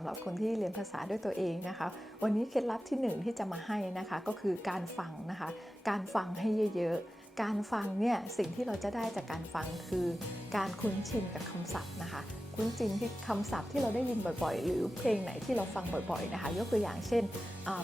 สำหรับคนที่เรียนภาษาด้วยตัวเองนะคะ วันนี้เคล็ดลับที่หนึ่งที่จะมาให้นะคะก็คือการฟังนะคะ การฟังให้เยอะๆ การฟังเนี่ยสิ่งที่เราจะได้จากการฟังคือ การคุ้นชินกับคำศัพท์นะคะ คุ้นชินที่คำศัพท์ที่เราได้ยินบ่อยๆ หรือเพลงไหนที่เราฟังบ่อยๆนะคะ ยกตัวอย่างเช่น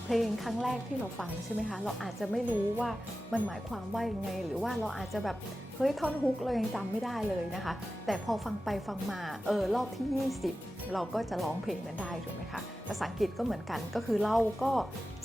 เพลงครั้งแรกที่เราฟังใช่ไหมคะเราอาจจะไม่รู้ว่ามันหมายความว่ายังไง หรือว่าเราอาจจะแบบเฮ้ยท่อนฮุกเรายังจำไม่ได้เลยนะคะ แต่พอฟังไปฟังมาเออรอบที่ 20 เราก็จะร้องเพลงนั้นได้ถูกไหมคะภาษาอังกฤษก็เหมือนกันก็คือเราก็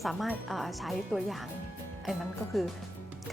สามารถใช้ตัวอย่างไอ้นั้นก็คือ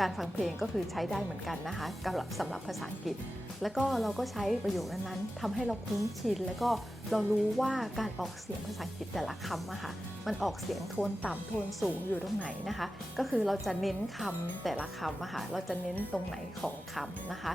การฟังเพลงก็คือใช้ได้เหมือนกันนะคะสำหรับสำหรับภาษาอังกฤษ แล้วก็เราก็ใช้ประโยคนั้นๆทำให้เราคุ้นชิน แล้วก็เรารู้ว่าการออกเสียงภาษาอังกฤษแต่ละคำอะค่ะมันออกเสียงโทนต่ำโทนสูงอยู่ตรงไหนนะคะ ก็คือเราจะเน้นคำแต่ละคำอะค่ะเราจะเน้นตรงไหนของคำนะคะ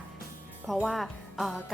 เพราะว่า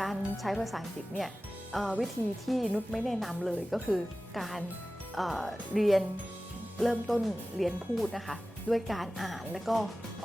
การใช้ภาษาอังกฤษเนี่ยวิธีที่นุชไม่แนะนำเลยก็คือการเเรียนเริ่มต้นเรียนพูดนะคะ ด้วยการอ่านแล้วก็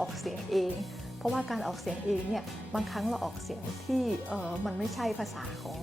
ออกเสียงเอง เพราะว่าการออกเสียงเองเนี่ยบางครั้งเราออกเสียงที่เออมันไม่ใช่ภาษาของ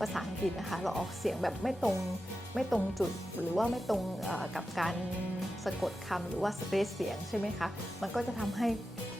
ภาษาอังกฤษนะคะเราออกเสียงแบบไม่ตรงไม่ตรงจุดหรือว่าไม่ตรงกับการสะกดคำหรือว่าสเปซเสียงใช่ไหมคะมันก็จะทำให้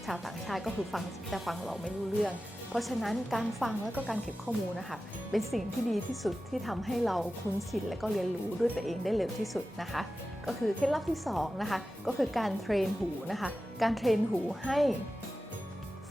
ชาวต่างชาติก็คือฟังแต่ฟังเราไม่รู้เรื่อง เพราะฉะนั้นการฟังแล้วก็การเก็บข้อมูลนะคะเป็นสิ่งที่ดีที่สุดที่ทำให้เราคุ้นชินและก็เรียนรู้ด้วยตัวเองได้เร็วที่สุดนะคะ ก็คือเคล็ดลับที่สองนะคะก็คือการเทรนหูนะคะการเทรนหูให้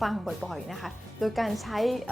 ฟังบ่อยๆนะคะ โดยการใช้เ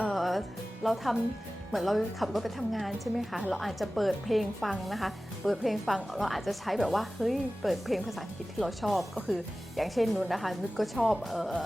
เราทำเหมือนเราขับรถไปทำงานใช่ไหมคะ เราอาจจะเปิดเพลงฟังนะคะ เปิดเพลงฟังเราอาจจะใช้แบบว่าเฮ้ยเปิดเพลงภาษาอังกฤษที่เราชอบก็คือ อย่างเช่นนุชนะคะนุชก็ชอบเอ่อ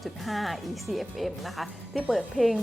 105.5 ECFM นะคะที่เปิดเพลง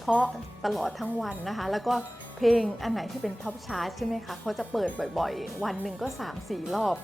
เพราะตลอดทั้งวันนะคะ แล้วก็เพลงอันไหนที่เป็นท็อปชาร์ตใช่ไหมคะเขาจะเปิดบ่อยๆ วันหนึ่งก็ 3-4 รอบ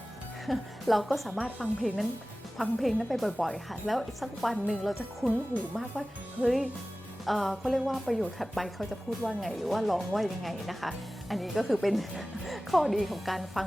เราก็สามารถฟังเพลงนั้นฟังเพลงนั้นไปบ่อย ๆ ค่ะ แล้วสักวันหนึ่งเราจะคุ้นหูมากว่า เฮ้ย เขาเรียกว่าประโยคถัดไปเขาจะพูดว่าไงหรือว่าร้องว่ายังไงนะคะ อันนี้ก็คือเป็นข้อดีของการฟัง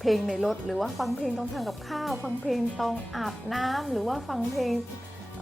เพลงในรถ หรือว่าฟังเพลงตอนทำกับข้าว ฟังเพลงตอนอาบน้ำหรือว่าฟังเพลง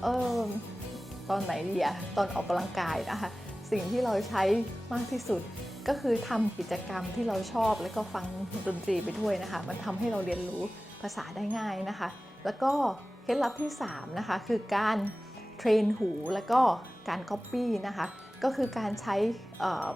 เออตอนไหนดีอะตอนออกกำลังกายนะคะสิ่งที่เราใช้มากที่สุดก็คือทำกิจกรรมที่เราชอบแล้วก็ฟังดนตรีไปด้วยนะคะ มันทำให้เราเรียนรู้ภาษาได้ง่ายนะคะ แล้วก็เคล็ดลับที่3นะคะคือการ เทรนหูแล้วก็การก๊อปปี้นะคะก็คือการใช้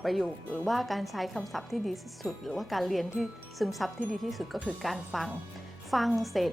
ประโยคหรือว่าการใช้คำศัพท์ที่ดีที่สุด หรือว่าการเรียนที่ซึมซับที่ดีที่สุดก็คือการฟัง ฟังเสร็จ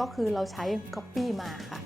ก็คือเราใช้ก๊อปปี้มาค่ะ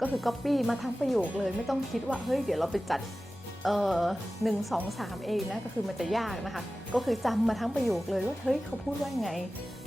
ก็คือก๊อปปี้มาทั้งประโยคเลย ไม่ต้องคิดว่าเฮ้ยเดี๋ยวเราไปจัดเอ่อหนึ่งสองสามเองนะก็คือมันจะยากนะคะ ก็คือจำมาทั้งประโยคเลยว่าเฮ้ยเขาพูดว่าไง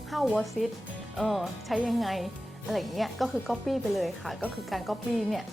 how was it เออใช้ยังไงอะไรอย่างเงี้ยก็คือ copy ไปเลยค่ะ ก็คือการ copy เนี่ย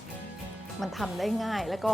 มันทำได้ง่าย แล้วก็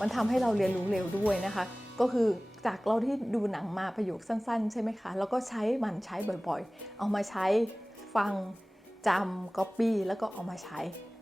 มันทำให้เราเรียนรู้เร็วด้วยนะคะ ก็คือจากเราที่ดูหนังมาประโยคสั้น ๆ ใช่ไหมคะ แล้วก็ใช้มันใช้บ่อยๆ เอามาใช้ฟังจำ copy แล้วก็เอามาใช้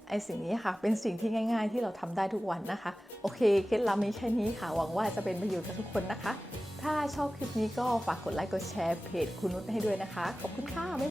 ไอ้สิ่งนี้ค่ะ เป็นสิ่งที่ง่าย ๆ ที่เราทำได้ทุกวันนะคะ โอเคเคล็ดลับมีแค่นี้ค่ะ หวังว่าจะเป็นประโยชน์กับทุกคนนะคะ ถ้าชอบคลิปนี้ก็ฝากกดไลค์กดแชร์เพจคุณนุชให้ด้วยนะคะ ขอบคุณค่ะ